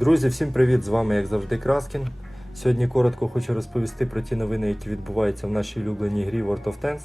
Друзі, всім привіт! З вами, як завжди, Краскін. Сьогодні коротко хочу розповісти про ті новини, які відбуваються в нашій улюбленій грі World of Tanks.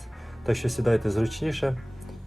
Так що сідайте зручніше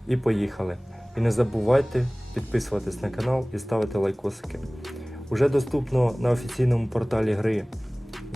і поїхали. І не забувайте підписуватись на канал і ставити лайкосики. Уже доступно на офіційному порталі гри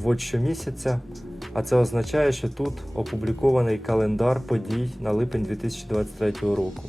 вот щомісяця, а це означає, що тут опублікований календар подій на липень 2023 року.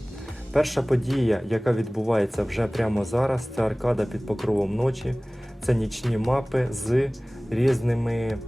Перша подія, яка відбувається вже прямо зараз, це аркада під покровом ночі. Це нічні мапи з різними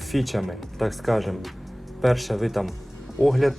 фічами, так скажемо. Перше, ви там огляд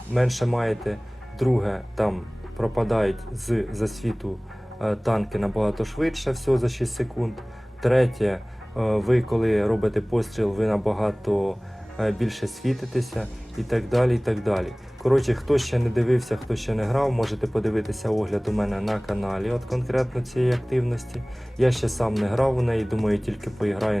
менше маєте. Друге, там пропадають з засвіту е, танки набагато швидше, всього за 6 секунд. Третє, е, ви коли робите постріл, ви набагато е, більше світитеся і так далі. і так далі. Коротше, хто ще не дивився, хто ще не грав, можете подивитися огляд у мене на каналі, от конкретно цієї активності. Я ще сам не грав у неї, думаю, тільки поіграю,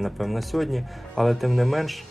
напевно, сьогодні. Але тим не менш,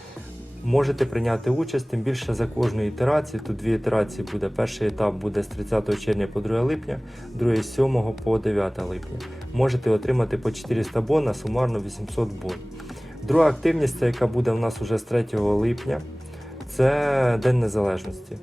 можете прийняти участь, тим більше за кожну ітерацію. Тут дві ітерації буде. Перший етап буде з 30 червня по 2 липня, другий з 7 по 9 липня. Можете отримати по 400 бон, а сумарно 800 бон. Друга активність, яка буде в нас уже з 3 липня, це День Незалежності.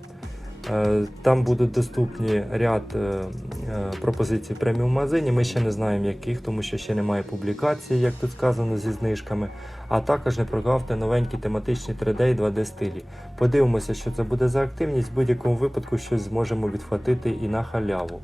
Е, Там будуть доступні ряд е, е, пропозицій преміум магазині. Ми ще не знаємо яких, тому що ще немає публікації, як тут сказано, зі знижками. А також не прогавте новенькі тематичні 3D і 2D стилі. Подивимося, що це буде за активність. В будь-якому випадку щось зможемо відхватити і на халяву.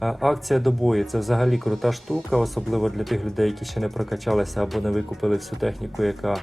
Акція до бою це взагалі крута штука, особливо для тих людей, які ще не прокачалися або не викупили всю техніку, яка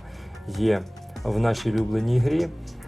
є в нашій улюбленій грі.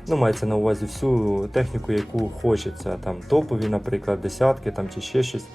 Ну, мається на увазі всю техніку, яку хочеться, там топові, наприклад, десятки там, чи ще щось.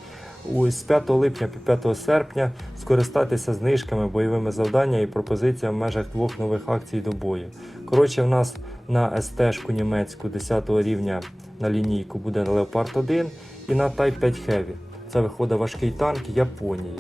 З 5 липня по 5 серпня скористатися знижками, бойовими завданнями і пропозиціями в межах двох нових акцій до бою. Коротше, в нас на СТ-шку німецьку 10 рівня на лінійку буде Leopard 1 і на Type 5 Heavy. Це виходить важкий танк Японії.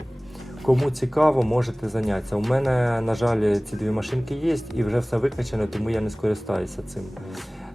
Кому цікаво, можете зайнятися. У мене, на жаль, ці дві машинки є і вже все викачано, тому я не скористаюся цим.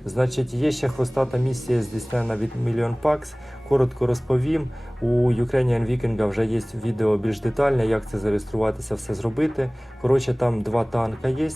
Значить, є ще хвостата місія здійснена від Million Pax. Коротко розповім. У Ukrainian Viking вже є відео більш детальне, як це зареєструватися, все зробити. Коротше, там два танка є.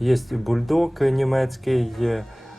Є бульдог німецький,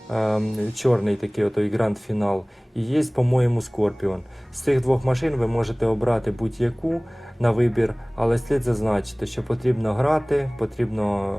ем, чорний такий отой гранд фінал. І є, по-моєму, Скорпіон. З цих двох машин ви можете обрати будь-яку на вибір, але слід зазначити, що потрібно грати, потрібно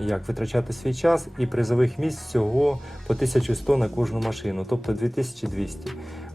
ем, як витрачати свій час, і призових місць всього по 1100 на кожну машину, тобто 2200.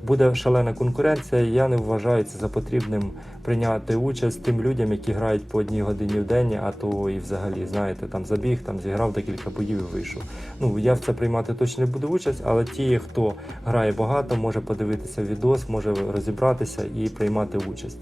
Буде шалена конкуренція. Я не вважаю це за потрібним прийняти участь тим людям, які грають по одній годині в день, а то і взагалі, знаєте, там забіг, там зіграв декілька боїв і вийшов. Ну я в це приймати точно не буду участь, але ті, хто грає багато, може подивитися відос, може розібратися і приймати участь.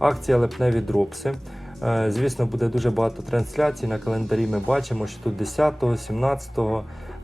Акція липневі дропси. Е, Звісно, буде дуже багато трансляцій. На календарі ми бачимо, що тут 10, 17,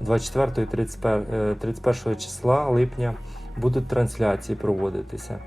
24 і 31, е, 31 числа липня будуть трансляції проводитися.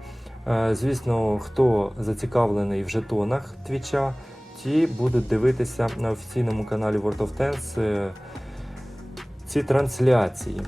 Е, Звісно, хто зацікавлений в жетонах твіча, ті будуть дивитися на офіційному каналі World of Tanks ці трансляції.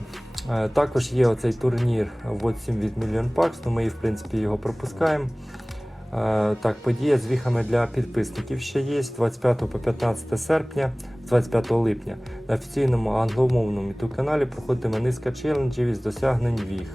Також є оцей турнір вот 7 від Million Packs, то ми в принципі його пропускаємо. Е, Так, подія з віхами для підписників ще є з 25 по 15 серпня, з 25 липня на офіційному англомовному youtube каналі проходитиме низка челенджів із досягнень віх.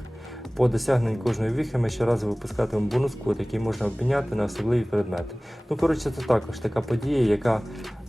По досягненню кожної віхи ми щоразу випускатимемо бонус-код, який можна обміняти на особливі предмети. Ну, коротше, це також така подія, яка,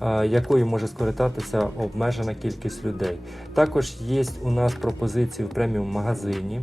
е, якою може скористатися обмежена кількість людей. Також є у нас пропозиції в преміум магазині.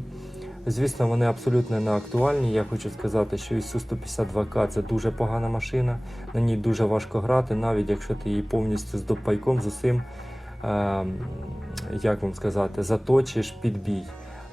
Звісно, вони абсолютно не актуальні. Я хочу сказати, що ісу 152К це дуже погана машина. На ній дуже важко грати, навіть якщо ти її повністю з допайком, з усім, е, як вам сказати, заточиш під бій.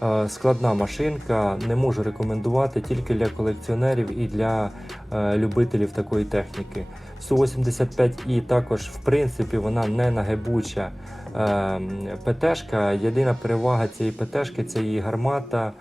Е, Складна машинка, не можу рекомендувати тільки для колекціонерів і для е, любителів такої техніки. Су-85І також, в принципі, вона не нагибуча е, ПТшка. Єдина перевага цієї ПТшки це її гармата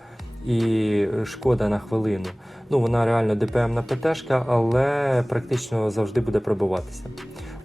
і шкода на хвилину. Ну, вона реально ДПМна ПТшка, але практично завжди буде пробиватися.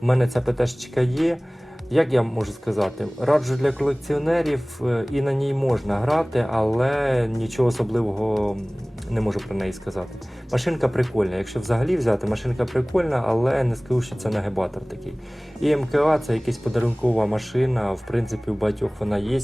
У мене ця ПТшечка є. Як я можу сказати, раджу для колекціонерів е, і на ній можна грати, але нічого особливого не можу про неї сказати. Машинка прикольна. Якщо взагалі взяти, машинка прикольна, але не скажу, що це нагибатор такий. І МКА це якась подарункова машина. В принципі, у багатьох вона є.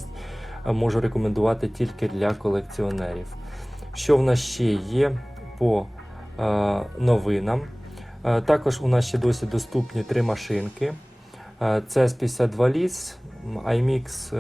Можу рекомендувати тільки для колекціонерів. Що в нас ще є по е, новинам? Е, також у нас ще досі доступні три машинки. Е, Це S52 ліс, IMX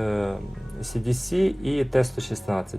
CDC і T116.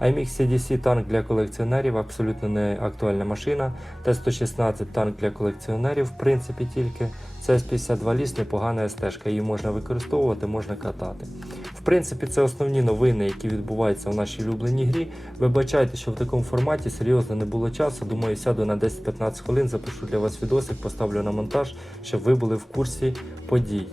IMX CDC танк для колекціонерів, абсолютно не актуальна машина. Т-116 танк для колекціонерів, в принципі, тільки. Це С-52 ліс, непогана стежка, її можна використовувати, можна катати. В принципі, це основні новини, які відбуваються в нашій улюбленій грі. Вибачайте, що в такому форматі серйозно не було часу. Думаю, сяду на 10-15 хвилин, запишу для вас відосик, поставлю на монтаж, щоб ви були в курсі подій.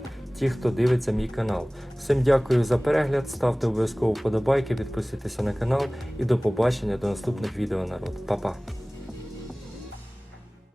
Ті, хто дивиться мій канал. Всім дякую за перегляд, ставте обов'язково вподобайки, підписуйтеся на канал і до побачення до наступних відео народ. Па-па!